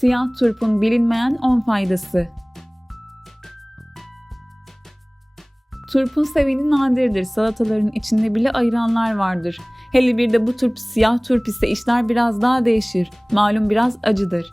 Siyah turpun bilinmeyen 10 faydası. Turpun seveni nadirdir. Salataların içinde bile ayıranlar vardır. Hele bir de bu turp siyah turp ise işler biraz daha değişir. Malum biraz acıdır.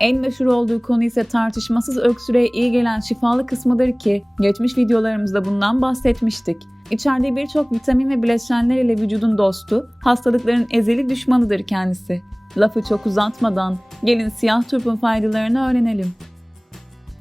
En meşhur olduğu konu ise tartışmasız öksürüğe iyi gelen şifalı kısmıdır ki geçmiş videolarımızda bundan bahsetmiştik. İçerdiği birçok vitamin ve bileşenler ile vücudun dostu, hastalıkların ezeli düşmanıdır kendisi. Lafı çok uzatmadan gelin siyah turpun faydalarını öğrenelim.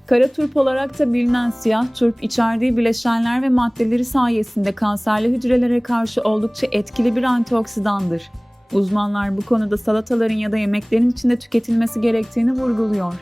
Kara turp olarak da bilinen siyah turp içerdiği bileşenler ve maddeleri sayesinde kanserli hücrelere karşı oldukça etkili bir antioksidandır. Uzmanlar bu konuda salataların ya da yemeklerin içinde tüketilmesi gerektiğini vurguluyor.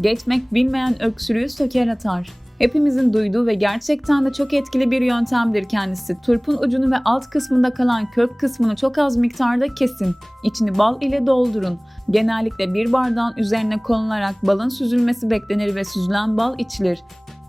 Geçmek bilmeyen öksürüğü söker atar. Hepimizin duyduğu ve gerçekten de çok etkili bir yöntemdir kendisi. Turpun ucunu ve alt kısmında kalan kök kısmını çok az miktarda kesin. İçini bal ile doldurun. Genellikle bir bardağın üzerine konularak balın süzülmesi beklenir ve süzülen bal içilir.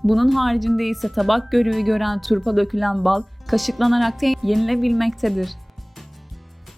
Bunun haricinde ise tabak görüğü gören turpa dökülen bal kaşıklanarak da yenilebilmektedir.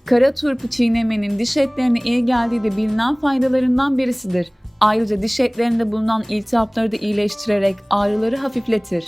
Kara turpu çiğnemenin diş etlerine iyi geldiği de bilinen faydalarından birisidir. Ayrıca diş etlerinde bulunan iltihapları da iyileştirerek ağrıları hafifletir.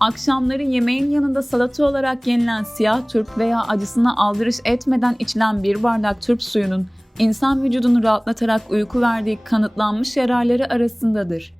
Akşamları yemeğin yanında salata olarak yenilen siyah turp veya acısına aldırış etmeden içilen bir bardak turp suyunun insan vücudunu rahatlatarak uyku verdiği kanıtlanmış yararları arasındadır.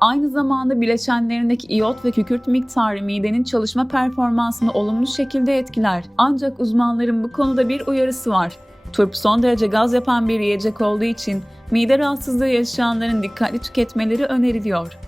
Aynı zamanda bileşenlerindeki iyot ve kükürt miktarı midenin çalışma performansını olumlu şekilde etkiler. Ancak uzmanların bu konuda bir uyarısı var. Turp son derece gaz yapan bir yiyecek olduğu için mide rahatsızlığı yaşayanların dikkatli tüketmeleri öneriliyor.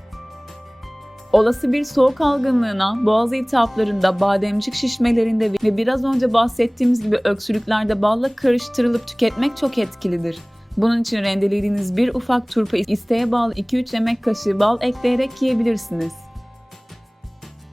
Olası bir soğuk algınlığına, boğaz iltihaplarında, bademcik şişmelerinde ve biraz önce bahsettiğimiz gibi öksürüklerde balla karıştırılıp tüketmek çok etkilidir. Bunun için rendelediğiniz bir ufak turpa isteğe bağlı 2-3 yemek kaşığı bal ekleyerek yiyebilirsiniz.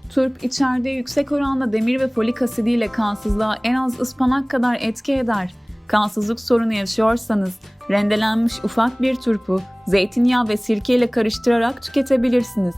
Turp içerdiği yüksek oranda demir ve folik asidiyle kansızlığa en az ıspanak kadar etki eder. Kansızlık sorunu yaşıyorsanız rendelenmiş ufak bir turpu zeytinyağı ve sirke ile karıştırarak tüketebilirsiniz.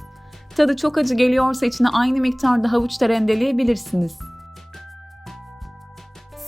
Tadı çok acı geliyorsa içine aynı miktarda havuç da rendeleyebilirsiniz.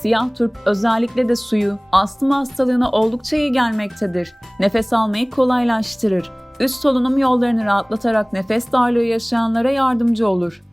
Siyah turp özellikle de suyu astım hastalığına oldukça iyi gelmektedir. Nefes almayı kolaylaştırır. Üst solunum yollarını rahatlatarak nefes darlığı yaşayanlara yardımcı olur.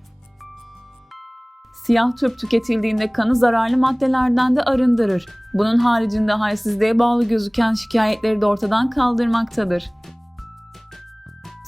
Siyah turp tüketildiğinde kanı zararlı maddelerden de arındırır. Bunun haricinde halsizliğe bağlı gözüken şikayetleri de ortadan kaldırmaktadır.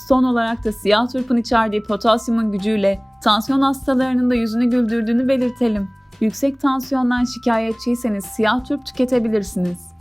Son olarak da siyah turpun içerdiği potasyumun gücüyle tansiyon hastalarının da yüzünü güldürdüğünü belirtelim. Yüksek tansiyondan şikayetçiyseniz siyah turp tüketebilirsiniz.